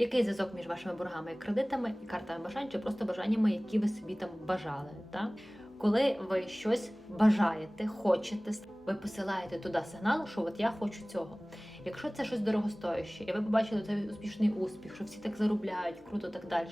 Який зв'язок між вашими боргами і кредитами і картами бажань, чи просто бажаннями, які ви собі там бажали? Так? Коли ви щось бажаєте, хочете, ви посилаєте туди сигнал, що от я хочу цього. Якщо це щось дорогостояще, і ви побачили цей успішний успіх, що всі так заробляють, круто так далі,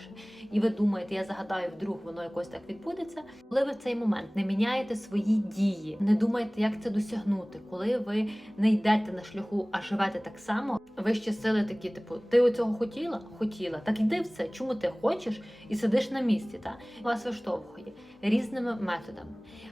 і ви думаєте, я загадаю, вдруг воно якось так відбудеться. Коли ви в цей момент не міняєте свої дії, не думаєте, як це досягнути, коли ви не йдете на шляху, а живете так само, вищі сили такі, типу, ти оцього хотіла? Хотіла. Так йди в це. Чому ти хочеш і сидиш на місці? Та вас виштовхує різними методами.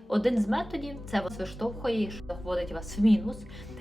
Один з методів це вас виштовхує, що вводить вас в мінус.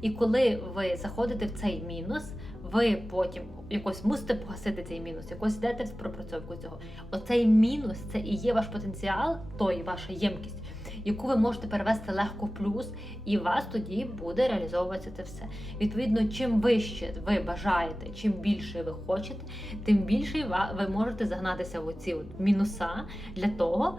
І коли ви заходите в цей мінус, ви потім якось мусите погасити цей мінус, якось йдете в пропрацьовку цього. Оцей мінус це і є ваш потенціал, той ваша ємкість, яку ви можете перевести легко в плюс, і у вас тоді буде реалізовуватися це все. Відповідно, чим вище ви бажаєте, чим більше ви хочете, тим більше ви можете загнатися в оці от мінуса для того,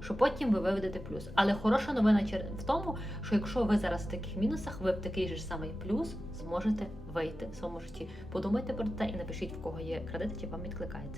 щоб потім ви виведете плюс. Але хороша новина в тому, що якщо ви зараз в таких мінусах, ви в такий же самий плюс зможете вийти в своєму житті. Подумайте про це і напишіть, в кого є кредит, чи вам відкликається.